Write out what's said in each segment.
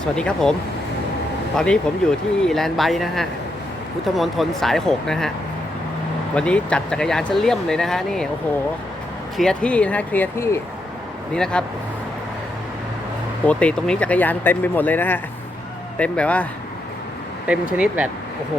สวัสดีครับผม ตอนนี้ผมอยู่ที่แลนด์ไบนะฮะ พุทธมณฑลสาย6นะฮะ วันนี้จัดจักรยานเฉลี่ยมเลยนะฮะนี่โอ้โห เคลียร์ที่นะฮะเคลียร์ที่นี่นะครับปกติตรงนี้จักรยานเต็มไปหมดเลยนะฮะ เต็มแบบว่า เต็มชนิดแบบโอ้โห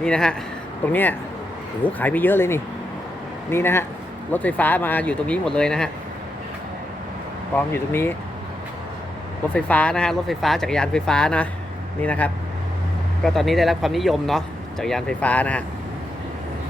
นี่นะฮะ ตรงเนี้ยโอ้โหขายไปเยอะเลยนี่ นี่นะฮะ รถไฟฟ้ามาอยู่ตรงนี้หมดเลยนะฮะกองอยู่ตรงนี้ รถไฟฟ้านะฮะรถไฟฟ้าจักรยานไฟฟ้านะนี่นะครับ ก็ตอนนี้ได้รับความนิยมเนาะจักรยานไฟฟ้านะฮะ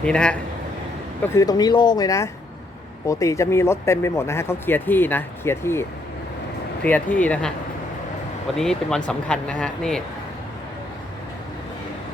นี่นะฮะก็คือตรงนี้โล่งเลยนะปกติจะมีรถเต็มไปหมดนะฮะเขาเคลียร์ที่นะเคลียร์ที่เคลียร์ที่นะฮะวันนี้เป็นวันสำคัญนะฮะนี่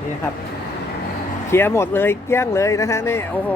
นี่นะครับเคลียร์หมดเลยเกลี้ยงเลยนะฮะนี่โอ้โห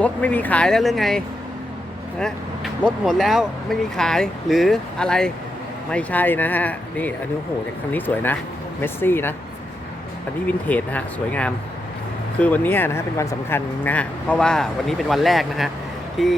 รถไม่มีขายแล้วหรือไงนะรถหมดแล้วไม่มีขายหรืออะไร ไม่ใช่นะฮะ นี่อันนี้โอ้โหคันนี้สวยนะ เมสซี่นะอันนี้วินเทจนะฮะ สวยงาม คือวันนี้นะฮะ เป็นวันสำคัญนะฮะ เพราะว่าวันนี้เป็นวันแรกนะฮะ ที่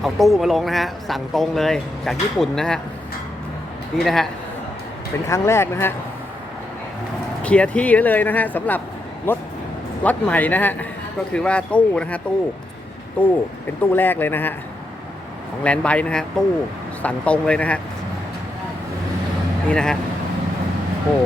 เอาตู้มาลงนะฮะ สั่งตรงเลยจากญี่ปุ่นนะฮะ นี่นะฮะ เป็นครั้งแรกนะฮะ เคลียร์ที่ไว้เลยนะฮะสำหรับรถรถใหม่นะฮะ ก็คือว่าตู้นะฮะ ตู้ตู้เป็นตู้แรกเลยนะฮะ ของแลนด์ไบนะฮะ ตู้สั่งตรงเลยนะฮะ นี่นะฮะโอ้โห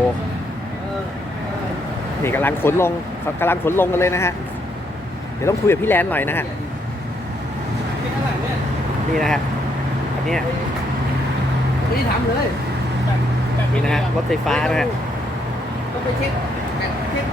นี่กำลังขนลงกำลังขนลงกันเลยนะฮะเดี๋ยวต้องคุยกับพี่แลนด์หน่อยนะฮะนี่นะฮะอันเนี้ยนี่ทำเลยนี่นะฮะรถไฟฟ้านะฮะต้องไปเช็คเช็ค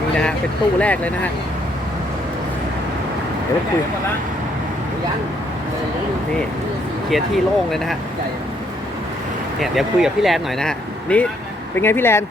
นี่นะฮะเป็นตู้แรกเลยนะฮะเดี๋ยวต้องคุยยังนี่เคลียร์ที่โล่งเลยนะฮะใหญ่ เนี่ยเดี๋ยวคุยกับพี่แลนหน่อยนะฮะนี่เป็นไงพี่แลน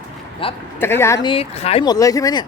ครับจักรยานนี้ขายหมดเลยใช่ไหมเนี่ย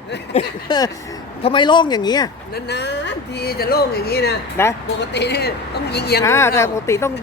ทำไมโล่งอย่างนี้ยนานๆทีจะโล่งอย่างนี้นะนะปกตินี่ต้องยิงเอียงอ่าแต่ปกติต้อง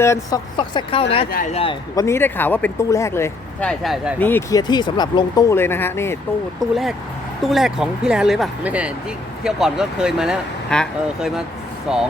เดินซอกซอกแซกเข้านะใช่ใช่วันนี้ได้ข่าวว่าเป็นตู้แรกเลยใช่ใช่ใช่นี่เคลียร์ที่สำหรับลงตู้เลยนะฮะนี่ตู้ตู้แรกตู้แรกของพี่แลนเลยป่ะไม่แน่ที่เที่ยวก่อนก็เคยมาแล้วฮะเออเคยมาสอง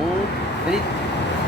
อันนี้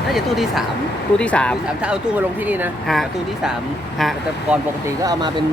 น่าจะตู้ที่สามตู้ที่สาม ตู้ที่สามถ้าเอาตู้มาลงที่นี่นะฮะตู้ที่สามฮะแต่ก่อนปกติก็เอามาเป็น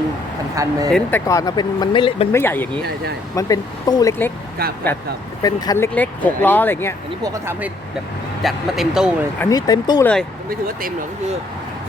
คันๆเลยเห็นแต่ก่อนเราเป็นมันไม่เล็กมันไม่ใหญ่อย่างนี้ ใช่ใช่มันเป็นตู้เล็กครับแบบครับๆเป็นคันเล็กๆหกล้ออะไรเงี้ย อันนี้พวกเขาทำให้แบบจัดมาเต็มตู้เลย อันนี้เต็มตู้เลย ไม่ถือว่าเต็มหรอกก็คือ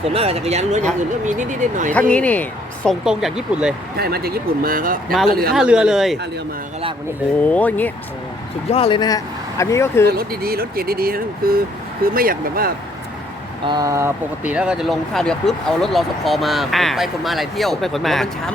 ส่วนมากจักรยานล้วนอย่างอื่นก็มีนิดๆหน่อยๆครั้งนี้นี่ส่งตรงจากญี่ปุ่นเลย ใช่ มาจากญี่ปุ่นมาก็มาลงท่าเรือเลยท่าเรือมาก็ลากมานี่โอ้โหเลยอย่างงี้เออสุดยอดเลยนะฮะ อันนี้ก็คือรถดีๆ รถเกียร์ดีๆนั่นคือ คือไม่อยากแบบว่าเอ่อปกติแล้วก็จะลงท่าเรือปุ๊บเอารถรอสพมาอ่าไปขนมาหลายเที่ยวขนไปขนมาแล้วมันช้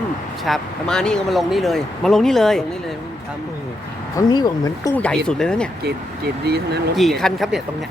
ครับำแต่มานี่ก็มาลงนี่เลย มาลงนี่เลยลงนี่เลยมันช้โอ้โหครั้งนี้เหมือนตู้ใหญ่สุดเลยนะเนี่ยำเกียร์เกียร์ดีทั้งนั้นรถกี่เยร์คันครับเนี่ยตรงเนี้ย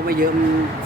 ก็ไม่เยอะ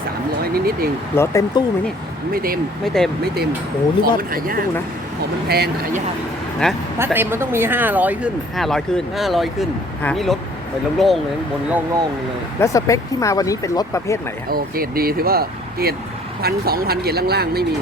สามร้อยนิดๆเองเหรอเต็มตู้ไหมเนี่ยไม่เต็มไม่เต็มไม่เต็มโอ้โหนึกว่าของมันหายากตู้นะของมันแพงหายากนะถ้าเต็มมันต้องมี500ขึ้นห้าร้อยขึ้น500ขึ้นฮะนี่รถไปโล่งๆเลยบนโล่งๆเลยแล้วสเปคที่มาวันนี้เป็นรถประเภทไหนฮะโอเกรดดีถือว่าเกรดพันสองพันเกรดล่างๆไม่มี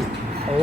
โอ้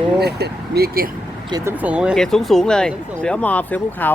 มีเกรดเกรดสูงๆเลยเกรดสูงๆเลยสูงๆเสือหมอบเสือภูเขา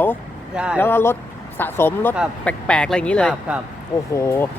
ใช่แล้วก็รถ สะสมรถครับ แปลกๆอะไรอย่างนี้เลย ครับครับโอ้โห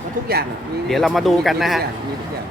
มีทุกอย่างมีเดี๋ยวเรามาดูกันนะฮะ มีทุกอย่าง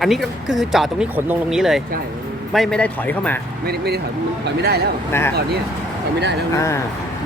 อันนี้ก็คือจอดตรงนี้ขนลงตรงนี้เลยใช่ไม่ไม่ได้ถอยเข้ามา ไม่ได้ไม่ได้ถอยมันถอยไม่ได้แล้วนะฮะก่อนเนี้ถอยไม่ได้แล้วนะอ่า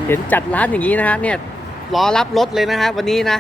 เห็นจัดร้านอย่างนี้นะฮะเนี่ยรอรับรถเลยนะฮะวันนี้นะ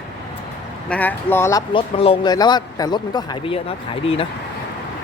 นะฮะรอรับรถมันลงเลยแล้วว่าแต่รถมันก็หายไปเยอะนะขายดีนะ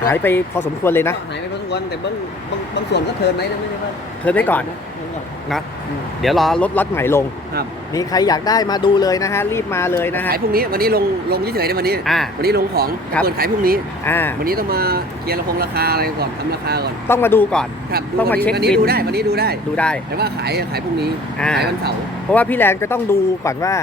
หายไปพอสมควรเลยนะก็หายไปพอสมควรแต่บางบางบางส่วนก็เทิร์นไว้นะไม่ได้ว่าเทิร์นไว้ก่อน เทิร์นก่อนนะอืมเดี๋ยวรอรถล็อตใหม่ลง ครับมีใครอยากได้มาดูเลยนะฮะ รีบมาเลยนะฮะ ขายพรุ่งนี้วันนี้ลงลงเฉยๆในวันนี้ อ่า วันนี้ลงของครับ เปิดขายพรุ่งนี้ อ่า วันนี้ต้องมาเคลียร์ราคงราคาอะไรก่อนทำราคาก่อนต้องมาดูก่อน ครับต้องมาวันนี้เช็ควันนี้บิล ดูได้วันนี้ดูได้ ดูได้ แต่ว่าขายขายพรุ่งนี้อ่า ขายวันเสาร์เพราะว่าพี่แลนก็ต้องดูก่อนว่า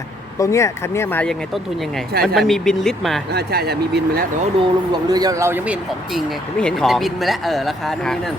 ตรงเนี้ยคันเนี้ยมายังไงต้นทุนยังไง ใช่มันใช่ มันมีบินลิสต์มา อ่าใช่ใช่มีบินมาแล้วแต่ว่าดูรวมๆดูเรายังไม่เห็นของจริงไงยังไม่เห็นของ แต่บินมาแล้วเออราคานู่นนี่นั่น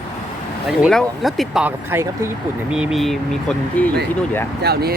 เรายังโอ้ไม่แล้วเห็นของ แล้วติดต่อกับใครครับที่ญี่ปุ่นเนี่ยมีมีมีคนที่อยู่ไม่ ที่นู่นอยู่แล้ว เจ้านี้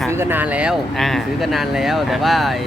ฮะซื้อกันนานแล้ว อ่าซื้อกันนานแล้ว แต่ฮะว่าไอ้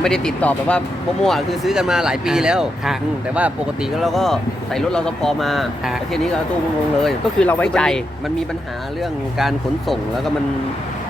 ไม่ได้ติดต่อแบบว่ามั่วๆคือซื้อกันมาหลายปีฮะแล้วฮะอืมแต่ว่าปกติก็เราก็ใส่รถเราสพอมาฮะประเทศนี้ก็เอาตู้ลงเลยก็คือเราไว้ใจ มันมีปัญหาเรื่องการขนส่งแล้วก็มัน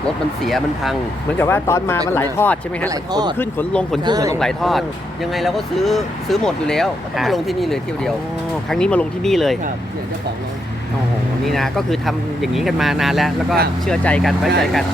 รถมันเสียมันพัง เหมือนกับว่าตอนมามันไหลทอดใช่ไหมฮะมันไหลทขอด นขึ้นขนลงขนขึ้นขนลงไหลทอด เยังไงเราก็ซื้อซื้อหมดอยู่แล้วก็ต้องอะมาลงที่นี่เลยเที่ยวเดียวอ๋อครั้งนี้มาลงที่นี่เลย ครับเนี่ยเจ้าของเราโอ้โห นี่นะ ก็คือทำอย่างนี้กันมานานแล้ว แล้วก็ครับเชื่อใจกันไว้ใจกัน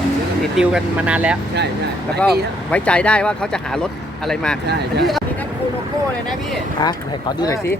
ติดดิวกันมานานแล้ว ใช่ใช่แล้วก็หายปีแล้วไว้ใจได้ว่าเขาจะหารถอะไรมาใช่อันใช่นี้อันนี้นักคูโลโก้เลยนะพี่อะไหนขอดูหน่อยสิ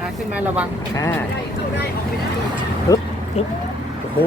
อะขึ้นมาระวังอ่าฮึบฮึบโอ้โห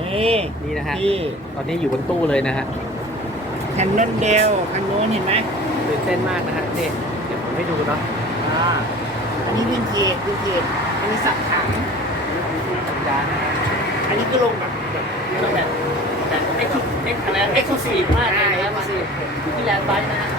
นี่นี่นะฮะ พี่ตอนนี้อยู่บนตู้เลยนะฮะ แคนนอนเดลคันโน้นเห็นไหมตื่นเต้นมากนะฮะนี่เดี๋ยวผมให้ดูเนาะอ่าอันนี้วินเทจวินเทจอันนี้สับถัง สัญญาณนะฮะอันนี้ก็ลงแบบแบบแบบแบบเอ็กซ์เอ็กซ์อะไรเอ็กซ์คลูซีฟมากเลยนะมาสิที่แลนด์ไบค์นะฮะ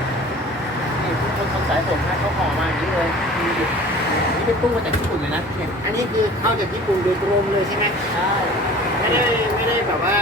นี่ทุกคนคนสายผมนะเขาห่อมาอย่างนี้เลยนี่นี่เป็นตู้มาจากญี่ปุ่นเลยนะเนี่ยอันนี้คือเข้าจากญี่ปุ่นโดยตรงเลยใช่ไหมใช่ไม่ได้ไม่ได้แบบว่า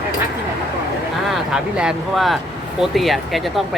ไปพักที่ไหนมาก่อนเลยนะอ่าถามพี่แลนด์เพราะว่าโปรตีอะแกจะต้องไป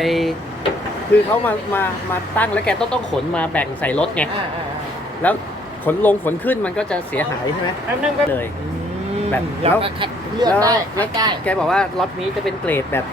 คือเขามามามาตั้งแล้วแกต้องต้องขนมาแบ่งใส่รถไงแล้ว ขนลงขนขึ้นมันก็จะเสียหายใช่ไหมแป๊บนึงแป๊บเลย แบบเราก็คัดเลือกได้เลือกได้แกบอกว่าล็อตนี้จะเป็นเกรดแบบ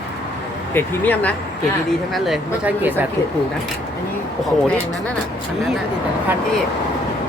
เกรดพรีเมียมนะ เกรดอ่าดีๆทั้งนั้นเลย ไม่ใช่เกรดแบบถูกๆนะอันนี้โอ้โห ของนี่แพงนั้นน่ะอันนั้นน่ะแต่พันที่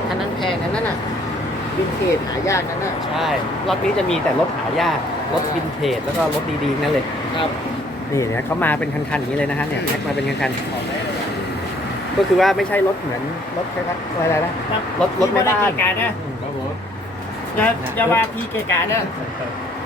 อันนั้นแพงอันนั้นน่ะวินเทจหายากนั้นน่ะ ใช่ล็อตนี้จะมีแต่รถหายากรถวินเทจแล้วก็รถดีๆนั่นเลย ครับ นี่เนี่ยเขามาเป็นคันๆอย่างนี้เลยนะฮะเนี่ยแพ็คมาเป็นคันๆ ก็คือว่าไม่ใช่รถเหมือนรถแค่อะไรนะรถรถแม่บ้านเกะกะนะครับผมอย่าอย่าว่าพี่เกะกะนะ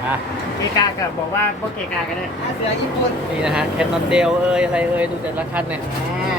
อะเกะกะกับบอกว่าพวกเกะกะกันเลยเสือญี่ปุ่นนี่นะฮะแคนนอนเดลเอ้ยอะไรเอ้ยดูแต่ละคันเนี่ยอ่า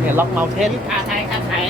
เนี่ยล็อกเมลเทนนี่คาไทยคาไทย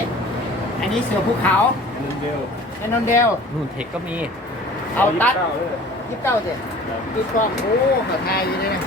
อันนี้เสือภูเขาแคนนอนเดลนู่นเทคก็มี เอาตัดยี่สิบเก้าเจ็ดยี่สิบสองโอ้เขาไทยอยู่เลยนะ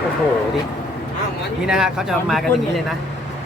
โอ้โหดิอ้าวงั้ นนี่นะฮะเขาจะมากันอย่างนี้เลยนะ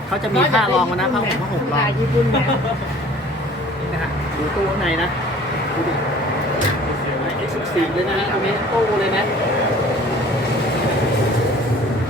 เขาจะมีผ้ารองมานะผ้าห่มผ้าห่มรองลายญี่ปุ่นเนี่ยนี่นะฮะดูตู้ข้างในนะดูดิเอ็กซ์คลูซีฟเลยนะฮะตรงนี้ตู้เลยนะ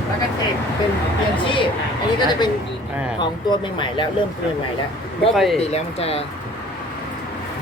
แล้วก็เทคเป็นเปลี่ยนชีพอันนี้ก็จะเป็นอ่าของตัวใหม่ๆแล้วเริ่มตัวใหม่ๆแล้วไม่เพราะค่ปอยกติแล้วมันจะ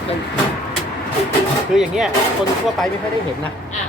มันคืออย่างเงี้ยคนทั่วไปไม่ค่อยได้เห็นนะอะ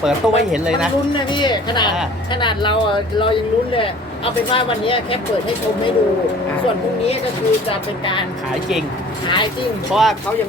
เปิดตู้ให้เห็นเลยนะ มัลุ้นนะพี่ขนาดอ่าขนาดเราอะเรายังลุ้นเลย เอาเป็นว่าวันนี้แค่เปิดให้ชมให้ดู อ่า ส่วนพรุ่งนี้ก็คือจะเป็นการขายจริง ขายจริง เพราะว่าเขายัง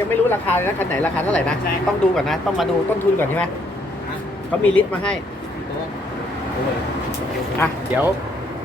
ยังไม่รู้ราคาเลยนะคันไหนราคาเท่าไหร่นะใช่ต้องดูก่อนนะ ต้องมาดูต้นทุนก่อนใช่ไหมเขามีลิสต์มาให้อะเดี๋ยว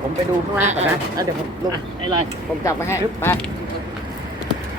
ผมไปดูข้างล่างก่อนนะอะเดี๋ยวผมลงอะไอ้ไรผมจับมาให้ปึ๊บไป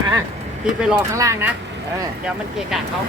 อะพี่ไปรอข้างล่างนะ เออเดี๋ยวมันเกะกะเขา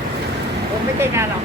ผมไม่เกะกะหรอก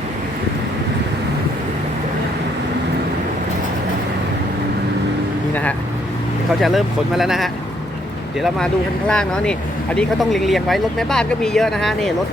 นี่นะฮะเขาจะเริ่มขนมาแล้วนะฮะเดี๋ยวเรามาดูข้างล่างเนาะนี่ อันนี้เขาต้องเรียงๆไว้รถแม่บ้านก็มีเยอะนะฮะนี่รถ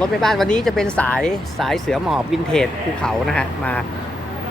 รถแม่บ้านวันนี้จะเป็นสายสายเสือหมอบวินเทจภูเขานะฮะมา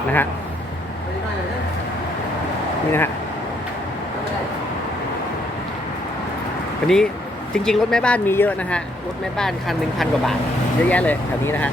นะฮะนี่นะฮะวันนี้จริง ๆ รถแม่บ้านมีเยอะนะฮะรถแม่บ้านคันหนึ่งพันกว่าบาทเยอะแยะเลยแถวนี้นะฮะ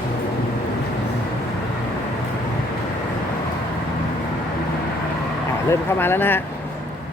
อ่า เริ่มเข้ามาแล้วนะฮะ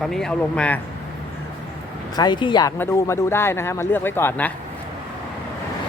ตอนนี้เอาลงมา ใครที่อยากมาดูมาดูได้นะฮะ มาเลือกไว้ก่อนนะ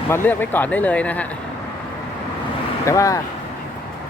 มาเลือกไว้ก่อนได้เลยนะฮะ แต่ว่า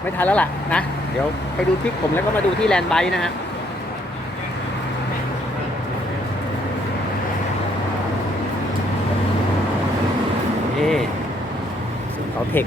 ไม่ทันแล้วล่ะนะ เดี๋ยวไปดูคลิปผมแล้วก็มาดูที่แลนด์ไบนะฮะนี่เขาเทค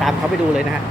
ตามเขาไปดูเลยนะฮะ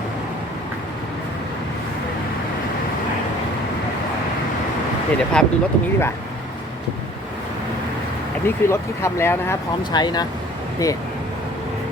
เดี๋ยวพาไปดูรถตรงนี้ดีกว่า อันนี้คือรถที่ทำแล้วนะฮะพร้อมใช้นะนี่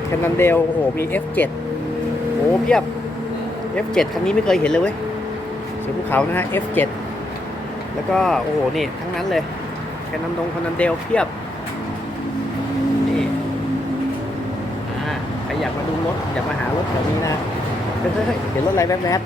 คนนันเดลโอ้โหมี F7 โอ้โหเพียบ F7 คันนี้ไม่เคยเห็นเลยเว้ยสือภูเขานะฮะ F7 แล้วก็โอ้โหนี่ทั้งนั้นเลยแคนนันดงคนนันเดลเพียบนี่อ่าใครอยากมาดูรถอยากมาหารถแถวนี้นะเฮ้ยเฮ้ยเฮ้ยเห็นรถอะไรแวบ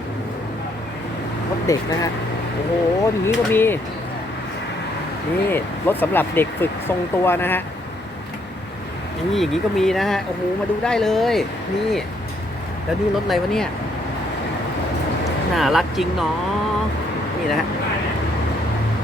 ๆรถเด็กนะฮะ โอ้โหอย่างนี้ก็มี นี่รถสำหรับเด็กฝึกทรงตัวนะฮะอย่างนี่อย่างนี้ก็มีนะฮะ โอ้โห มาดูได้เลย นี่ แล้วนี่รถอะไรวะเนี่ย น่ารักจริงเนาะนี่นะฮะ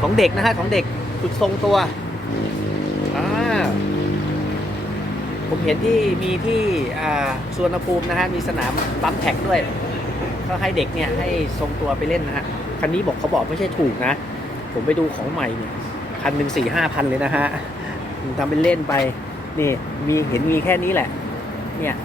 ของเด็กนะฮะ ของเด็กฝึกทรงตัว อ่า ผมเห็นที่มีที่อ่าสวนภูมินะฮะ มีสนามบัมแท็กด้วย ก็ให้เด็กเนี่ยให้ทรงตัวไปเล่นนะฮะ คันนี้บอกเขาบอกไม่ใช่ถูกนะ ผมไปดูของใหม่เนี่ยคันหนึ่งสี่ห้าพันเลยนะฮะทำเป็นเล่นไป นี่ มีเห็นมีแค่นี้แหละ เนี่ย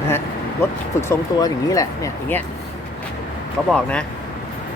นะฮะรถฝึกทรงตัวอย่างนี้แหละ เนี่ยอย่างเงี้ยเขาบอกนะ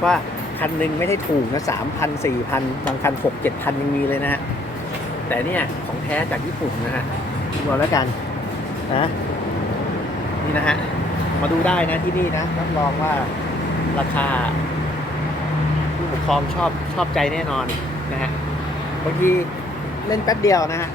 ว่าคันหนึ่งไม่ได้ถูกนะสามพันสี่พันบางคันหกเจ็ดพันยังมีเลยนะฮะแต่เนี่ยของแท้จากญี่ปุ่นนะฮะดูเอาแล้วกันนะนี่นะฮะมาดูได้นะที่นี่นะรับรองว่า ราคา ผู้ปกครองชอบชอบใจแน่นอนนะฮะบางทีเล่นแป๊บเดียวนะฮะ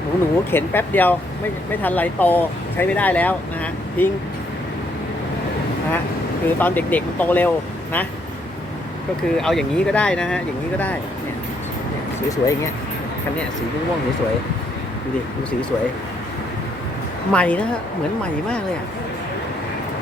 หนูหนูเข็นแป๊บเดียว ไม่ไม่ทันไรโตใช้ไม่ได้แล้วนะฮะทิ้งนะฮะคือตอนเด็กๆมันโตเร็วนะ ก็คือเอาอย่างนี้ก็ได้นะฮะอย่างนี้ก็ได้เนี่ยเนี่ยสวยๆอย่างเงี้ยคันเนี้ยสีม่วงๆสวยๆดูดิดูสีสวย ใหม่นะฮะเหมือนใหม่มากเลยอะ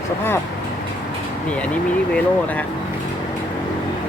สภาพ นี่อันนี้มินิเวโร่นะฮะ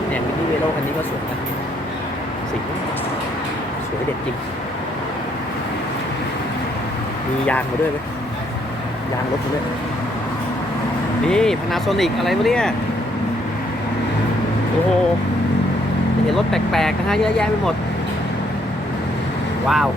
เนี่ยมินิเวโร่คันนี้ก็สวยนะสีสวยเด็ดจริง มียางมาด้วยไหมยางรถมาด้วยนี่พานาโซนิกอะไรวะเนี่ยโอ้โหเห็นรถแปลกๆนะฮะเยอะแยะไปหมด ว้าว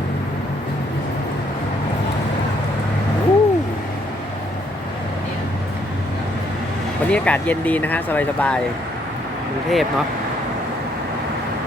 วันนี้อากาศเย็นดีนะฮะ สบายๆกรุงเทพเนาะ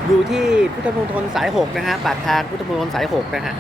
อยู่ที่พุทธมณฑลสาย6นะฮะปากทางพุทธมณฑลสาย6นะฮะ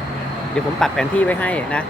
เดี๋ยวผมปักแผนที่ไว้ให้นะ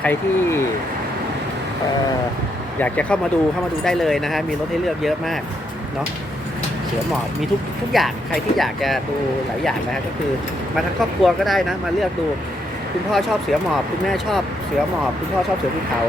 ใครที่อยากจะเข้ามาดูเข้ามาดูได้เลยนะฮะมีรถให้เลือกเยอะมากเนาะเสือหมอบมีทุกทุกอย่างใครที่อยากจะดูหลายอย่างนะฮะก็คือมาทั้งครอบครัวก็ได้นะ มาเลือกดูคุณพ่อชอบเสือหมอบ คุณแม่ชอบเสือหมอบ คุณพ่อชอบเสือภูเขา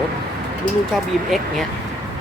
ลูกๆชอบ BMX เงี้ย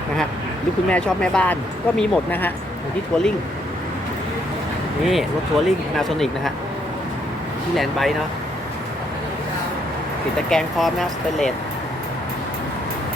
นะฮะ หรือคุณแม่ชอบแม่บ้านก็มีหมดนะฮะอยู่ที่ทัวริงนี่รถทัวริงนาโซนิกนะฮะที่แลนด์ไบเนาะติดตะแกรงพร้อมนะสเตเลส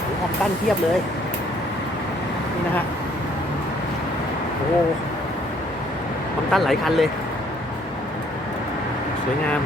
หรือความตั้นเทียบเลย นี่นะฮะโอ้ความตั้นหลายคันเลย สวยงาม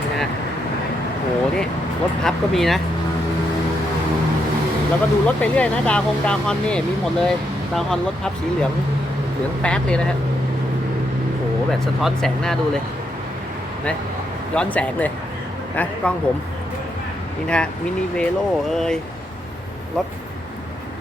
นี่นะฮะโหนี่ รถพับก็มีนะ แล้วก็ดูรถไปเรื่อยนะ ดาวฮงดาวฮอนนี่มีหมดเลย ดาวฮอนรถพับสีเหลือง เหลืองแป๊ดเลยนะฮะโหแบบสะท้อนแสงหน้าดูเลยนะย้อนแสงเลยนะกล้องผมนี่นะมินิเวโลเอ้ยรถ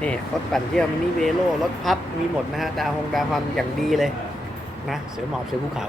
นี่รถปั่นเที่ยวมินิเวโรรถพับมีหมดนะฮะดาวฮงดาวฮอนอย่างดีเลยนะเสือหมอบเสือภูเขา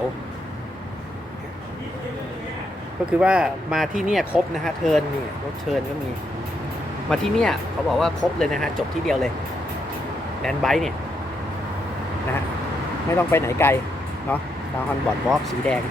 ก็คือว่ามาที่เนี่ยครบนะฮะเทิร์นนี่รถเทิร์นก็มี มาที่เนี่ยเขาบอกว่าครบเลยนะฮะจบที่เดียวเลยแลนด์ไบค์เนี่ยนะฮะไม่ต้องไปไหนไกลเนาะดาวฮอนบอร์ดบล็อกสีแดง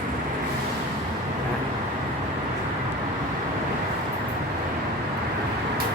นะ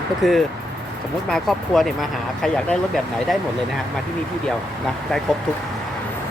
ก็คือสมมติมาครอบครัวเนี่ยมาหาใครอยากได้รถแบบไหนได้หมดเลยนะฮะมาที่นี่ที่เดียวนะได้ครบทุก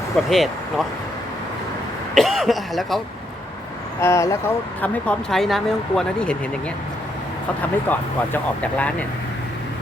ทุกประเภทเนาะแล้วเขา เอ่อแล้วเขาทำให้พร้อมใช้นะไม่ต้องกลัวนะที่เห็นเห็นอย่างเงี้ยเขาทำให้ก่อนก่อนจะออกจากร้านเนี่ย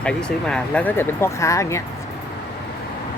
ใครที่ซื้อมาแล้วถ้าเกิดเป็นพ่อค้าอย่างเงี้ย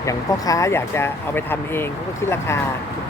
อย่างพ่อค้าอยากจะเอาไปทำเองเขาก็คิดราคา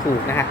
ถูกๆนะฮะ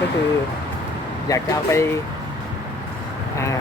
ก็คืออยากจะเอาไป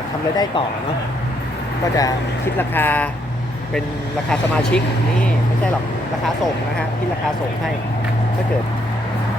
ทำรายได้ต่อเนาะก็จะคิดราคาเป็นราคาสมาชิกนี่ไม่ใช่หรอกราคาส่งนะฮะคิดราคาส่งให้ถ้าเกิด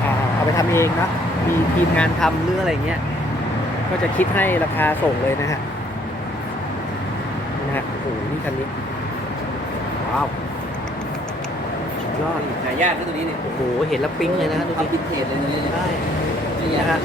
อเอาไปทำเองนะ มีทีมงานทำหรืออะไรเงี้ย ก็จะคิดให้ราคาส่งเลยนะฮะนี่นะฮะโอ้โหนี่คันนี้ ว้าวสุดยอดหายากนะตัวนี้เนี่ยโอ้โหเห็นแล้วปิ๊งเลยนะฮะดูเอาดิวินเทจเลยตัวนี้เนี่ยใช่นี่นะฮะ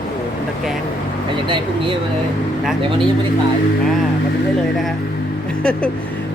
โอ้โหเป็นตะแกรงใครอยากได้พวกนี้มาเลยนะแต่วันนี้ยังไม่ได้ขายอ่ามาดูได้เลยนะฮะ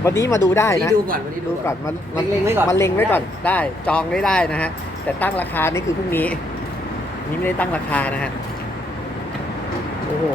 วันนี้มาดูได้วันนี้นะดูก่อนวันนี้ดูก่อนมันมันเล็งๆไว้ก่อน มันเล็งไว้ก่อนได้จองได้ได้นะฮะแต่ตั้งราคานี่คือพรุ่งนี้ นี่ไม่ได้ตั้งราคานะฮะ โอ้โห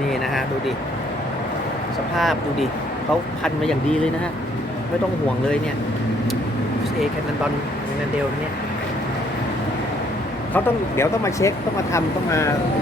นี่นะฮะ ดูดิ สภาพดูดิเขาพันมาอย่างดีเลยนะฮะ ไม่ต้องห่วงเลยเนี่ยเอแคนนันดอนนันเดลเนี่ยเขาต้องเดี๋ยวต้องมาเช็คต้องมาทำต้องมา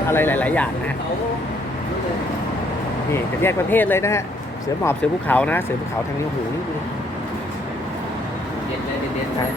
อะไรหลาย ๆ อย่างนะฮะเขานี่จะแยกประเภทเลยนะฮะ เสือหมอบเสือภูเขานะ เสือภูเขาทางนี้โอ้โหนี่ดูเด็ดเลยเด็ดๆเลย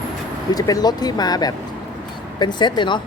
คือจะเป็นรถที่มาแบบเป็นเซตเลยเนาะ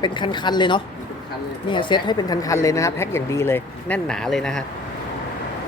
เป็นคันๆเลยเนาะเป็นคันเลยเนี่ยเซตให้เป็นคันๆเลยนะครับแพ็คอย่างดีเลยแน่นหนาเลยนะฮะ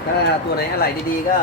ถ้าตัวไหนอะไรดีๆก็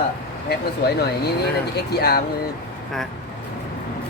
แพ็คมาสวยหน่อยอย่างนี้นี่อ่าน่าจะ XTR มือฮะ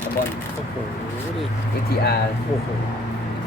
ตะบอล โอ้โหดิ XTR โอ้โห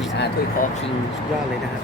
XTR ถ้วยคอคิงสุดยอดเลยนะครับ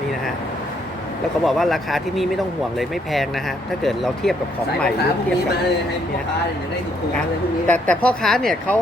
นี่นะฮะแล้วเขาบอกว่าราคาที่นี่ไม่ต้องห่วงเลยไม่แพงนะฮะถ้าเกิดเราเทียบกับของสายใหม่ภาหษารือพวกเทียบนี้กับ มาเลยให้พ่อค้าเนี่ยได้ถูกๆเลยพวกนี้แต่แต่พ่อค้าเนี่ยเขา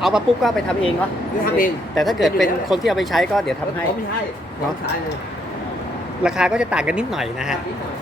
เอามาปุ๊บก็เอาไปทำเองเนาะคือทำเองแต่ถ้าเกิดเป็นคนที่เอาไปใช้ก็เดี๋ยวทำให้ ผมไม่ใช่เนอะผมใช้เลยราคาก็จะต่างกันนิดหน่อยนะฮะ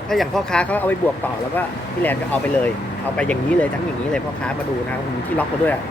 ถ้าอย่างพ่อค้าเขาเอาไปบวกต่อแล้วก็พี่แลนก็เอาไปเลย เอาไปอย่างนี้เลยทั้งอย่างนี้เลยพ่อค้ามาดูนะมีที่ล็อกมาด้วยอะ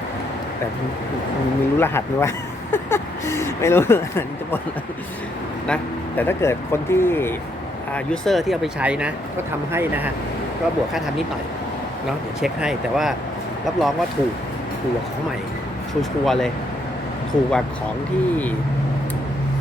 แต่มีรู้รหัสไหมวะ ไม่รู้รหัสทุกคนนะ แต่ถ้าเกิดคนที่อ่ายูเซอร์ที่เอาไปใช้นะ ก็ทำให้นะฮะ ก็บวกค่าทำนิดหน่อยเนาะเดี๋ยวเช็คให้ แต่ว่ารับรองว่าถูกถูกกว่าของใหม่ ชัวร์เลย ถูกกว่าของที่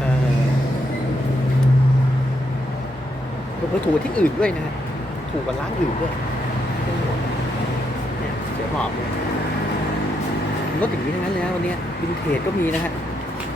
เออถูกกว่าที่อื่นด้วยนะถูกกว่าร้านอื่นด้วยไม่ต้องห่วงเนี่ยเสือหอบเนี่ยรถอย่างนี้ทั้งนั้นเลยนะวันนี้วินเทจก็มีนะฮะ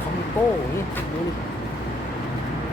คอมโก้นี่ดูดิ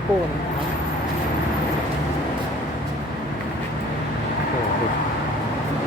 โก้นะครับโอ้โห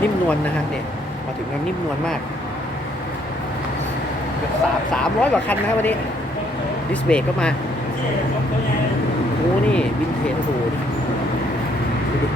นิ่มนวลนะฮะเนี่ยมาถึงแล้วนิ่มนวลมาก สามสามร้อยกว่าคันนะครับวันนี้ดิสเบรกก็มาโอ้นี่วินเทจโอ้โหนี่ดู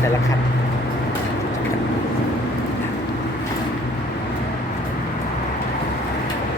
แต่ละคัน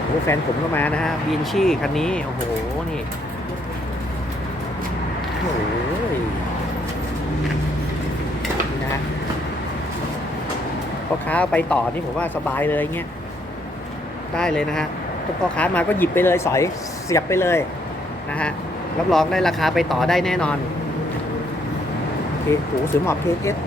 โอ้แฟนผมก็มานะฮะบีนชี่คันนี้ โอ้โห นี่ โอ้โหนี่นะฮะพ่อ ค้าไปต่อนี่ผมว่าสบายเลยเงี้ยได้เลยนะฮะถ้าพ่อค้ามาก็หยิบไปเลยสอยเสียบไปเลยนะฮะรับรองได้ราคาไปต่อได้แน่นอนเคโอ้โหสือหมอบเคเอส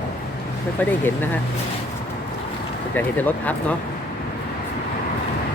ไม่ค่อยได้เห็นนะฮะส่วนใหญ่เห็นแต่รถทับเนาะ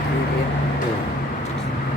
เอส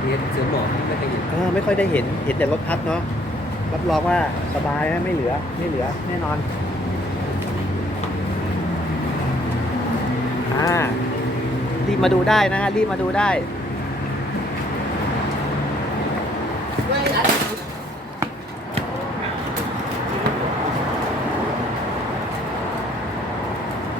เอสเสือหมอบไม่เคยเห็นเออไม่ค่อยได้เห็นเห็นแต่รถทับเนาะรับรองว่าสบายนะไม่เหลือไม่เหลือแน่นอน อ่ารีบมาดูได้นะฮะรีบมาดูได้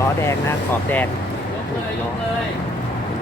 ล้อแดงนะขอบแดงล้อ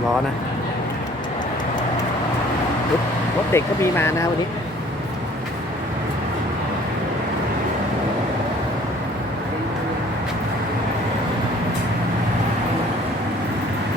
ล้อนะรถรถเด็กก็มีมานะวันนี้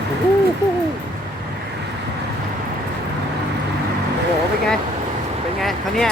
โอ้โหโอ้โห เป็นไง เป็นไงคันเนี้ย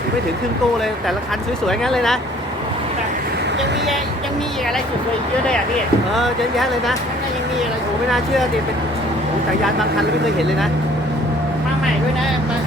ยัง ไม่ถึงครึ่งตู้เลยแต่ละคันสวยๆงั้นเลยนะยังมียังมีอะไรสวยๆเยอะเลยอะพี่เออเยอะแยะเลยนะข้างในยังมีอะไรโอ้โหไม่น่าเชื่อดิเป็นโอ้โหจักรยานบางคันเราไม่เคยเห็นเลยนะมาใหม่ด้วยนะมา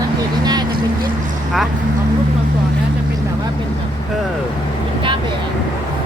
สังเกตง่ายๆจะเป็นยึดฮะของรุ่นก่อนๆนะจะเป็นแบบว่าเป็นแบบเออเป็นก้ามเบรกอะ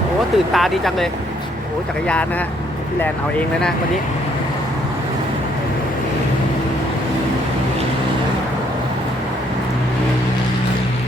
โอ้โหตื่นตาดีจังเลยโอ้โหจักรยานนะฮะพี่แลนเอาเองเลยนะวันนี้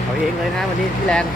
เอา เองเลยนะวันนี้พี่แลน